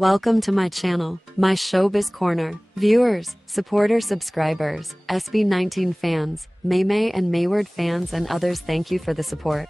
Welcome to my channel, my showbiz corner. Viewers, supporters, subscribers, SB19 fans, Maymay and Mayward fans and others thank you for the support.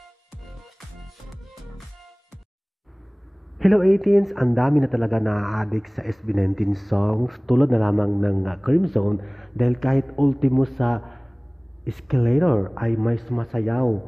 Hello 18s! Ang dami na talaga na-addict sa SB19 songs tulad na lamang ng uh, Crimzone dahil kahit ultimo sa Escalator ay may sumasayaw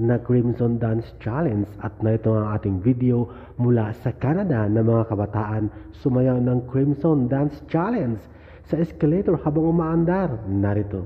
na Crimson Dance Challenge at na ito ang ating video mula sa Canada na mga kabataan sumayaw ng Crimson Dance Challenge sa Escalator habang umaandar. Narito.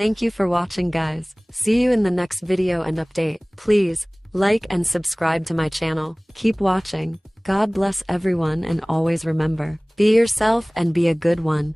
Thank you for watching guys. See you in the next video and update. Please, like and subscribe to my channel. Keep watching. God bless everyone and always remember, be yourself and be a good one.